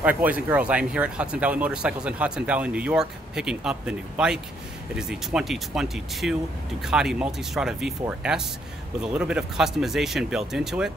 All right, boys and girls, I am here at Hudson Valley Motorcycles in Hudson Valley, New York, picking up the new bike. It is the 2022 Ducati Multistrada V4S with a little bit of customization built into it.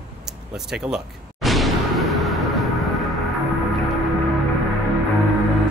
Let's take a look.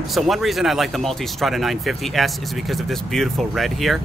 So one reason I like the Multistrada 950S is because of this beautiful red here.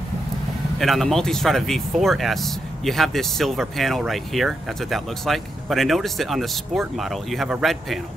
And on the Multistrada V4S, you have this silver panel right here. That's what that looks like. But I noticed that on the Sport model, you have a red panel.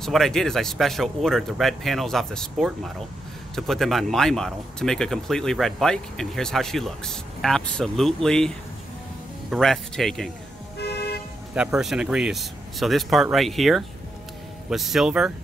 So what I did is I special ordered the red panels off the Sport model to put them on my model to make a completely red bike. And here's how she looks. Absolutely breathtaking. That person agrees. So this part right here was silver.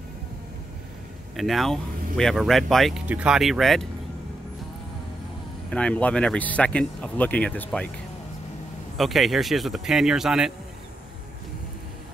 And now we have a red bike, Ducati red. And I'm loving every second of looking at this bike. Okay, here she is with the panniers on it.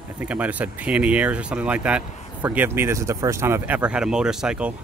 I think I might have said panniers or something like that forgive me, this is the first time I've ever had a motorcycle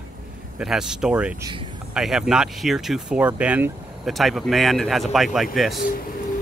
that has storage. I have not heretofore been the type of man that has a bike like this,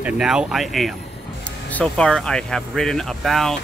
and now I am. So far, I have ridden about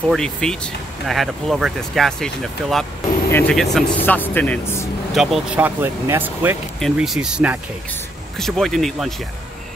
40 feet, and I had to pull over at this gas station to fill up and to get some sustenance. Double chocolate Nesquik and Reese's snack cakes, because your boy didn't eat lunch yet.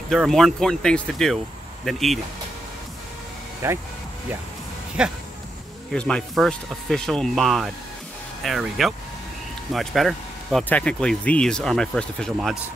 There are more important things to do than eating. Okay? Yeah. Here's my first official mod. There we go. Much better. Well, technically these are my first official mods.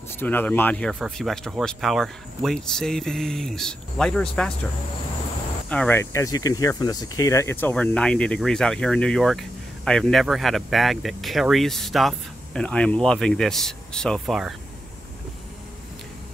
Let's do another mod here for a few extra horsepower. Weight savings. Lighter is faster. All right, as you can hear from the cicada, it's over 90 degrees out here in New York. I have never had a bag that carries stuff, and I am loving this so far.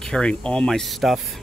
Carrying all my stuff.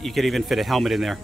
You could even fit a helmet in there.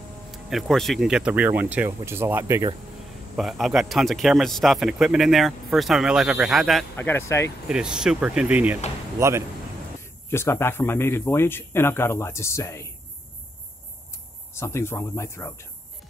And of course you can get the rear one too, which is a lot bigger. But I've got tons of cameras stuff and equipment in there. First time in my life I've ever had that. I gotta say, it is super convenient. Loving it. Just got back from my maiden voyage and I've got a lot to say. Something's wrong with my throat.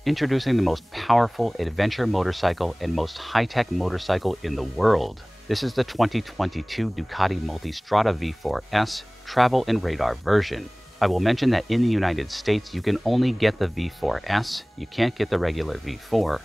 Introducing the most powerful adventure motorcycle and most high-tech motorcycle in the world. This is the 2022 Ducati Multistrada V4S Travel and Radar version. I will mention that in the United States, you can only get the V4S. You can't get the regular V4,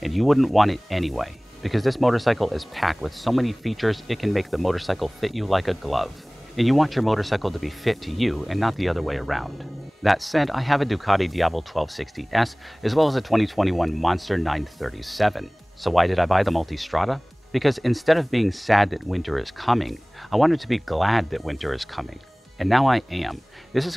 and you wouldn't want it anyway, because this motorcycle is packed with so many features, it can make the motorcycle fit you like a glove. And you want your motorcycle to be fit to you and not the other way around. That said, I have a Ducati Diavel 1260S as well as a 2021 Monster 937. So why did I buy the Multistrada? Because instead of being sad that winter is coming, I wanted to be glad that winter is coming. And now I am. This is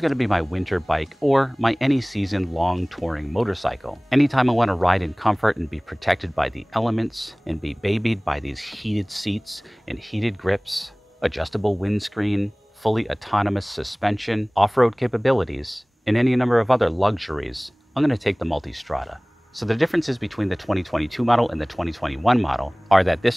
going to be my winter bike or my any season long touring motorcycle. Anytime I want to ride in comfort and be protected by the elements and be babied by these heated seats and heated grips, adjustable windscreen, fully autonomous suspension, off-road capabilities, and any number of other luxuries, I'm going to take the Multistrada. So the differences between the 2022 model and the 2021 model are that this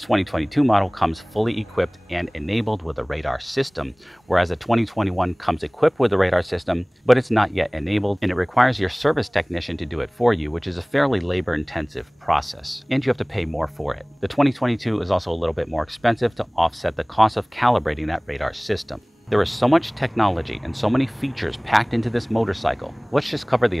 2022 model comes fully equipped and enabled with a radar system, whereas the 2021 comes equipped with a radar system, but it's not yet enabled and it requires your service technician to do it for you, which is a fairly labor intensive process, and you have to pay more for it. The 2022 is also a little bit more expensive to offset the cost of calibrating that radar system. There is so much technology and so many features packed into this motorcycle. Let's just cover the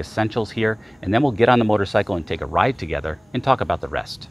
essentials here, and then we'll get on the motorcycle and take a ride together and talk about the rest.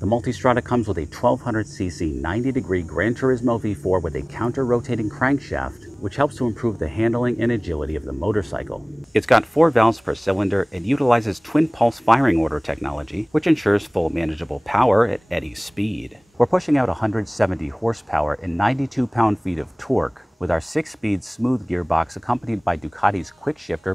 The Multistrada comes with a 1200cc 90 degree Gran Turismo V4 with a counter rotating crankshaft, which helps to improve the handling and agility of the motorcycle. It's got four valves per cylinder and utilizes twin pulse firing order technology, which ensures full manageable power at any speed. We're pushing out 170 horsepower and 92 pound feet of torque, with our six-speed smooth gearbox accompanied by Ducati's quick shifter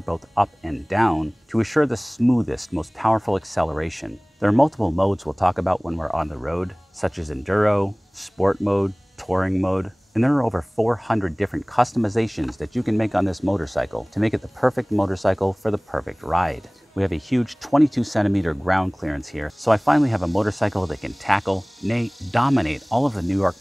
both up and down to assure the smoothest, most powerful acceleration. There are multiple modes we'll talk about when we're on the road, such as Enduro, Sport Mode, Touring Mode, and there are over 400 different customizations that you can make on this motorcycle to make it the perfect motorcycle for the perfect ride. We have a huge 22 centimeter ground clearance here, so I finally have a motorcycle that can tackle, nay, dominate all of the New York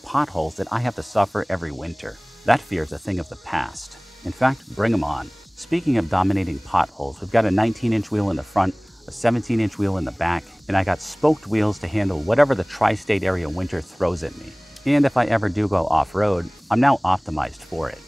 potholes that I have to suffer every winter. That fear is a thing of the past. In fact, bring them on. Speaking of dominating potholes, we've got a 19 inch wheel in the front, a 17 inch wheel in the back, and I got spoked wheels to handle whatever the tri-state area winter throws at me. And if I ever do go off-road, I'm now optimized for it.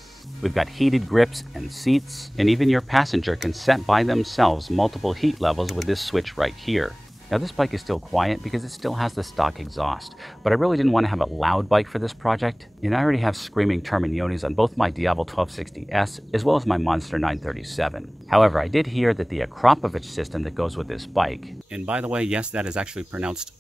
We've got heated grips and seats, and even your passenger can set by themselves multiple heat levels with this switch right here. Now this bike is still quiet because it still has the stock exhaust, but I really didn't want to have a loud bike for this project, and I already have screaming Termignonis on both my Diavel 1260S as well as my Monster 937. However, I did hear that the Akrapovic system that goes with this bike, and by the way, yes, that is actually pronounced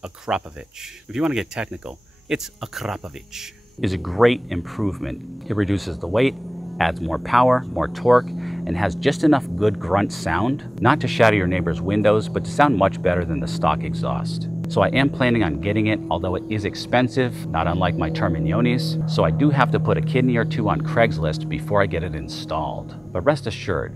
Akrapovic. If you want to get technical, it's Akrapovic. Is a great improvement. It reduces the weight, adds more power, more torque, and has just enough good grunt sound, not to shatter your neighbor's windows, but to sound much better than the stock exhaust. So I am planning on getting it, although it is expensive, not unlike my Termignonis, so I do have to put a kidney or two on Craigslist before I get it installed. But rest assured,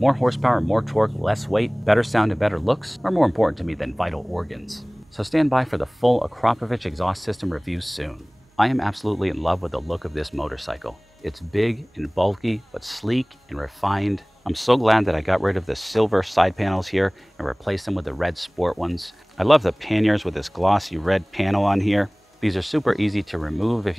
more horsepower, more torque, less weight, better sound and better looks are more important to me than vital organs. So stand by for the full Akrapovic exhaust system review soon. I am absolutely in love with the look of this motorcycle. It's big and bulky, but sleek and refined, I'm so glad that I got rid of the silver side panels here and replaced them with the red sport ones. I love the panniers with this glossy red panel on here. These are super easy to remove if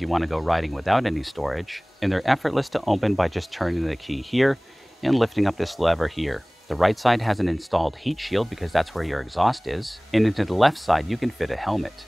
you want to go riding without any storage, and they're effortless to open by just turning the key here and lifting up this lever here. The right side has an installed heat shield because that's where your exhaust is, and into the left side you can fit a helmet.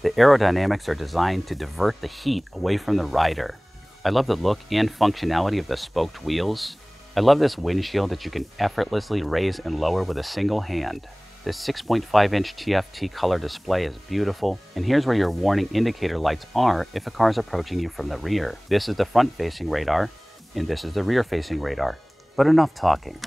The aerodynamics are designed to divert the heat away from the rider. I love the look and functionality of the spoked wheels. I love this windshield that you can effortlessly raise and lower with a single hand. This 6.5 inch TFT color display is beautiful, and here's where your warning indicator lights are if a car is approaching you from the rear. This is the front facing radar, and this is the rear facing radar. But enough talking.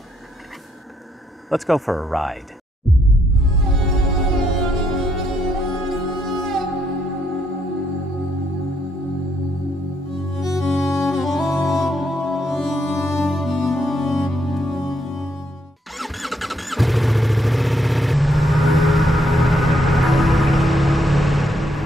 Let's go for a ride.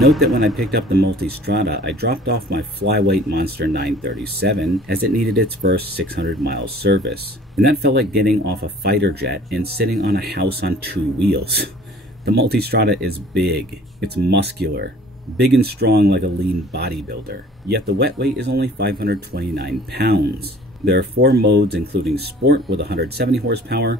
Note that when I picked up the Multistrada, I dropped off my flyweight Monster 937 as it needed its first 600 miles service. And that felt like getting off a fighter jet and sitting on a house on two wheels. The Multistrada is big, it's muscular, big and strong like a lean bodybuilder, yet the wet weight is only 529 pounds. There are four modes including Sport with 170 horsepower,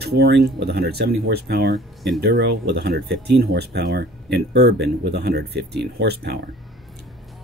Touring with 170 horsepower, Enduro with 115 horsepower, and Urban with 115 horsepower.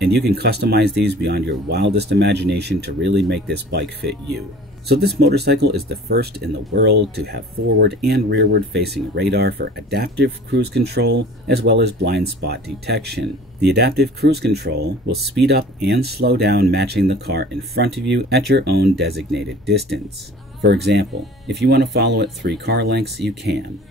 And you can customize these beyond your wildest imagination to really make this bike fit you. So this motorcycle is the first in the world to have forward and rearward facing radar for adaptive cruise control as well as blind spot detection. The adaptive cruise control will speed up and slow down matching the car in front of you at your own designated distance. For example, if you want to follow it three car lengths, you can,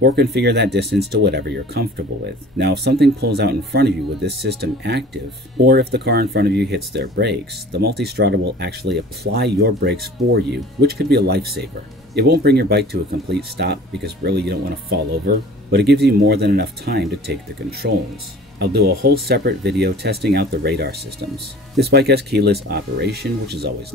or configure that distance to whatever you're comfortable with. Now, if something pulls out in front of you with this system active, or if the car in front of you hits their brakes, the Multistrada will actually apply your brakes for you, which could be a lifesaver. It won't bring your bike to a complete stop because really you don't want to fall over, but it gives you more than enough time to take the controls. I'll do a whole separate video testing out the radar systems. This bike has keyless operation, which is always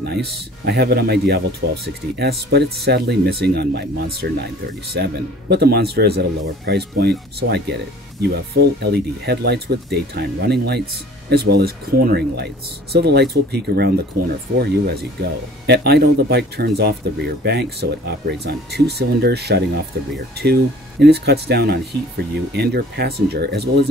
nice. I have it on my Diavel 1260S, but it's sadly missing on my Monster 937. But the Monster is at a lower price point, so I get it. You have full LED headlights with daytime running lights, as well as cornering lights, so the lights will peek around the corner for you as you go. At idle, the bike turns off the rear bank so it operates on two cylinders shutting off the rear two, and this cuts down on heat for you and your passenger as well as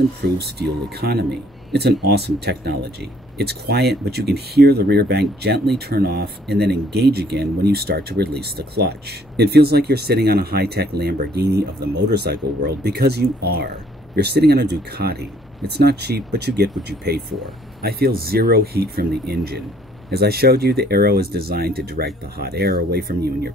improves fuel economy. It's an awesome technology. It's quiet, but you can hear the rear bank gently turn off and then engage again when you start to release the clutch. It feels like you're sitting on a high-tech Lamborghini of the motorcycle world because you are. You're sitting on a Ducati, it's not cheap, but you get what you pay for. I feel zero heat from the engine. As I showed you, the Aero is designed to direct the hot air away from you and your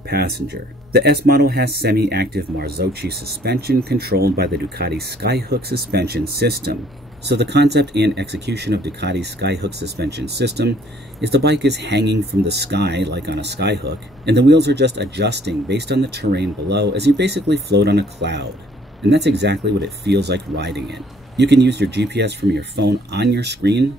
passenger. The S model has semi-active Marzocchi suspension controlled by the Ducati Skyhook suspension system. So the concept and execution of Ducati's Skyhook suspension system is the bike is hanging from the sky like on a skyhook, and the wheels are just adjusting based on the terrain below as you basically float on a cloud. And that's exactly what it feels like riding it. You can use your GPS from your phone on your screen,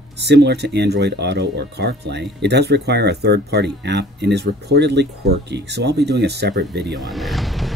similar to Android Auto or CarPlay. It does require a third-party app and is reportedly quirky, so I'll be doing a separate video on that.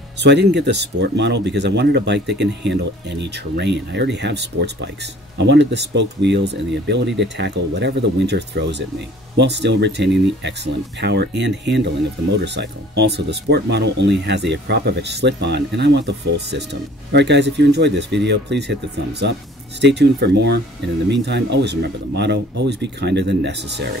So I didn't get the sport model because I wanted a bike that can handle any terrain. I already have sports bikes. I wanted the spoked wheels and the ability to tackle whatever the winter throws at me. while still retaining the excellent power and handling of the motorcycle. Also, the Sport model only has the Akrapovic slip-on, and I want the full system. Alright guys, if you enjoyed this video, please hit the thumbs up. Stay tuned for more, and in the meantime, always remember the motto, always be kinder than necessary.